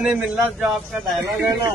نے ملنا جو آپ کا ڈائلگ ہے نا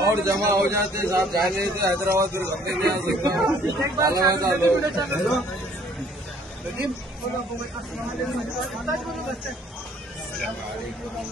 اور جمع ہو جاتے ہیں صاحب جانے تھے حیدرآباد پھر گھنٹے نہیں آ سکتا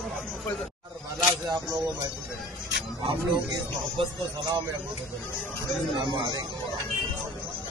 بھلا سے آپ لوگوں کو محسوس ہے۔ آپ لوگوں کی محبت کو سلام ہے السلام علیکم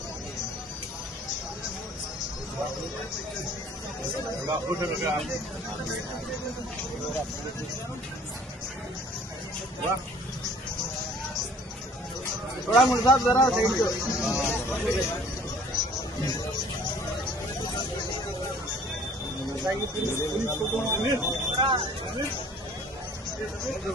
تھوڑا مل صاحب ذرا صحیح سے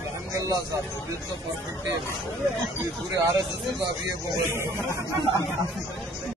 الحمد للہ صاحب طبیعت تو پرفیکٹ ہے پورے آر ایس ایس کا بھی ہے